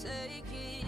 take it.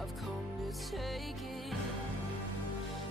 I've come to take it.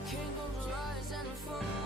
Kingdoms rise and fall.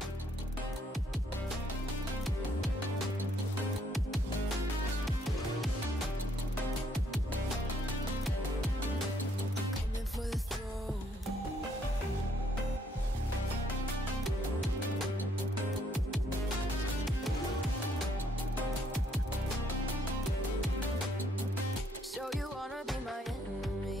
So you wanna be my enemy?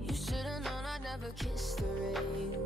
You should've known I'd never kiss the rain.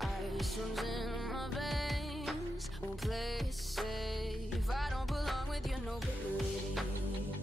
Ice runs in my veins, won't play it safe. I don't belong with your nobility. Who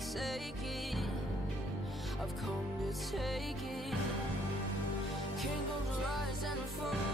take it. I've come to take it. Kingdoms rise and fall.